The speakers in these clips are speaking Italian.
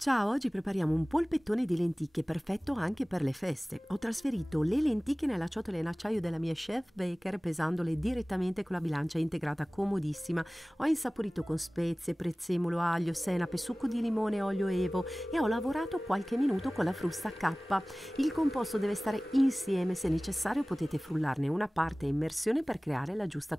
Ciao, oggi prepariamo un polpettone di lenticchie perfetto anche per le feste. Ho trasferito le lenticchie nella ciotola in acciaio della mia chef baker pesandole direttamente con la bilancia integrata comodissima. Ho insaporito con spezie, prezzemolo, aglio, senape, succo di limone olio evo e ho lavorato qualche minuto con la frusta K. Il composto deve stare insieme, se necessario potete frullarne una parte a immersione per creare la giusta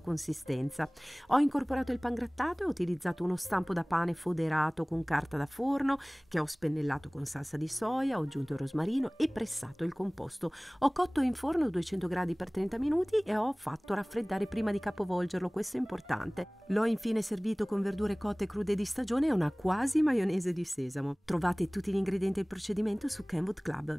consistenza. Ho incorporato il pangrattato e ho utilizzato uno stampo da pane foderato con carta da forno che ho spennellato con salsa di soia, ho aggiunto il rosmarino e pressato il composto. Ho cotto in forno a 200 gradi per 30 minuti e ho fatto raffreddare prima di capovolgerlo, questo è importante. L'ho infine servito con verdure cotte crude di stagione e una quasi maionese di sesamo. Trovate tutti gli ingredienti e il procedimento su Kenwood Club,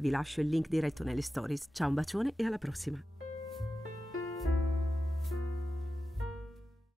vi lascio il link diretto nelle stories. Ciao un bacione e alla prossima!